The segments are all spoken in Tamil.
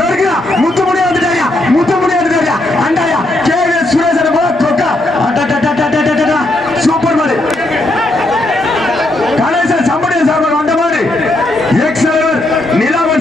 நொறுக்க முத்து முடியா வந்துட்டாரியா முத்து முடியா வந்துட்டாரியா அண்டாயா கேவி சுரேசன் போல கொக்கா அட்டா சூப்பர் மாதிரி கணேசன் சம்படிய மாதிரி எக்ஸ் தலைவர்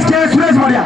கே சுரேஷ் மாதிரியா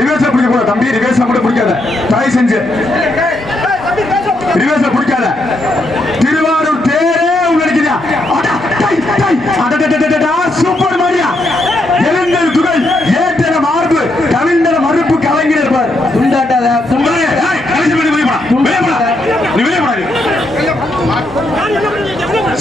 ரிவர்ஸ்ல பிடிக்க போல தம்பி ரிவர்ஸ்ல கூட பிடிக்காத தயவு செஞ்சு ரிவர்ஸ்ல பிடிக்காத திருவாரூர் தேரே உள்ள அடிக்கிறா அடா டை டை அடடடடடா சூப்பர்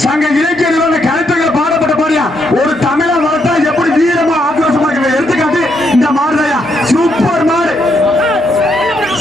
சங்க இலக்கிய நிறுவன கருத்துக்கள் பாடப்பட்ட பாடியா ஒரு தமிழர் வளர்த்தா எப்படி வீரமா ஆக்ரோஷமா இருக்கிற எடுத்துக்காட்டு இந்த மாடுதாயா சூப்பர் மாடு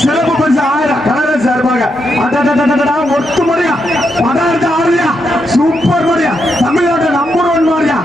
சிறப்பு பரிசு ஆயிரம். கலர் சார்பாக ஒத்து ஒட்டு முறையா? பதார்த்த ஆறுதியா? சூப்பர் முறையா? தமிழ்நாட்டு நம்பர் ஒன் மாறியா?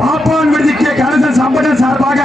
பாப்பான் விடுதி கே. கணேசன் சம்பட்டன் சார்பாக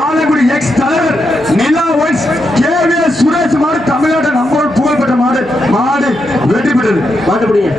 ஆலங்குடி எக்ஸ் தலைவர் நிலா ஒய்ஸ் கே. வி. சுரேஷ் மாடு தமிழ்நாட்டு நம்பர் ஒன் புகழ்பெற்ற மாடு. மாடு வெற்றி பெற்றது. மாட்டுப்படிங்க.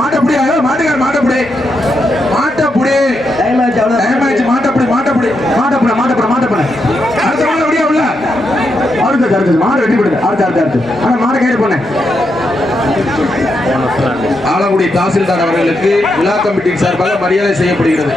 மாட்டு ஆலங்குடி தாசில்தார் அவர்களுக்கு விழா கமிட்டியின் சார்பாக மரியாதை செய்யப்படுகிறது.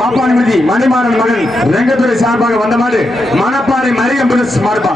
பாப்பானுமதி மணிமாறன் மகன் ரெங்கத்துறை சார்பாக வந்த மாடு மணப்பாறை மரியம் பிரஸ் மாடுப்பா.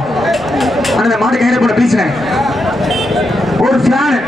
அந்த மாடு கையில போட பேசினேன். ஒரு ஃபேன்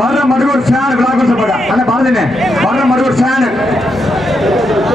வர்ற மட்டும் ஒரு ஃபேன் விழா சொல்லுங்க அந்த பாரதினே வர்ற மட்டும் ஒரு ஃபேன்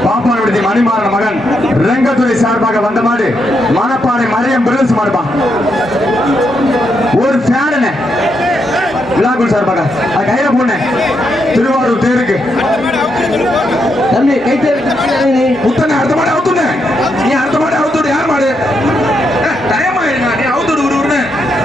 பாப்பான் மணிமாறன் மகன் ரெங்கத்துறை சார்பாக வந்த மாடு மணப்பாறை மரியம் பிரஸ் மாடுப்பா ஒரு ஃபேன் விழாக்குள் சார்பாக அது கையில போனேன் திருவாரூர் தேருக்கு. தம்பி கைத்தறி நீ முத்தனை அடுத்த மாடு அவுத்துனே நீ அடுத்த மாடு அவுத்துடு. யார் மாடு? டைம் ஆயிருங்க நீ அவுத்துடு ஒரு உருன்னு.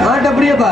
மாட்டப்படியப்பா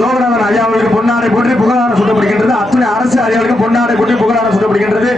லோகநாதன் ஐயா அவர்களுக்கு பொன்னாடை போற்றி புகழாரம் சுட்டப்படுகின்றது. அத்துணை அரசு ஐயாவுக்கு பொன்னாடை போற்றி புகழாரம் சுட்டப்படுகின்றது.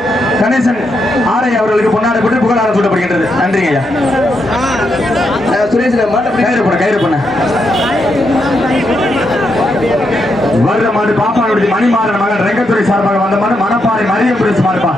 கணேசன் ஆரை அவர்களுக்கு பொன்னாடை போற்றி புகழாரம் சுட்டப்படுகின்றது. நன்றிங்க ஐயா சுரேஷ் மாட்டப்படி கயிறு பண்ண கயிறு பண்ண வர்ற மாடு பாப்பானுடைய மணிமாறன் மகன் ரெங்கத்துறை சார்பாக வந்த மாடு மணப்பாறை மரியம் பிரஸ் மாடுப்பா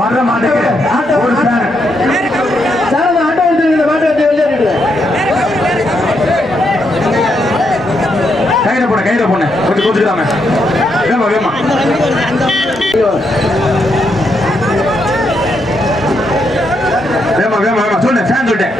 வர்ற மாட்டுக்கு ஒரு சார் கயிறு போன கயிறு போன கொஞ்சம் கொடுத்துக்கலாமே வேமா வேமா. வேமா வேமா வேமா. சொல்லு ஃபேன் சொல்லிட்டேன்.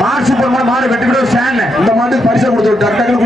மாடு சூப்பர் மாடு வெட்டி விட ஒரு ஃபேன் இந்த மாடு பரிசை கொடுத்து டக்கு டக்குனு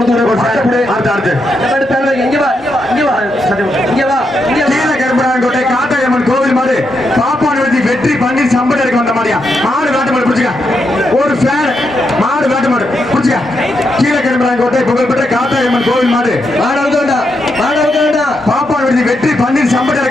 ஆரம்பித்தாரு நீல கோவில் மாடு பாப்பான வெற்றி பண்ணி சம்பளம் வந்த மாதிரியா? மாடு நாட்டு ஒரு ஃபேன் மாடு மாடு பிடிச்சிக்க கீழ கருப்பராயன்கோட்டை புகழ்பெற்ற காத்தாயம்மன் கோவில் மாடு மாடு அவுக்க வேண்டாம் வெற்றி பண்ணி சம்பளம்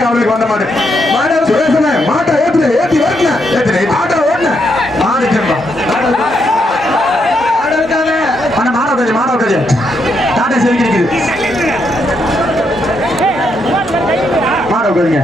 கொடுங்க.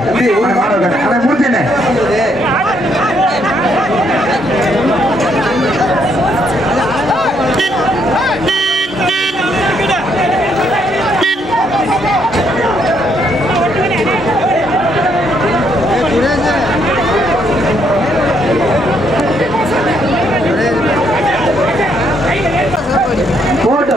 முடிச்சேனே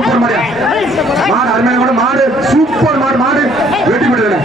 சூப்பர் மாடு. மாடு சூப்பர் மாடு மாடு. வெட்டி விடுதுல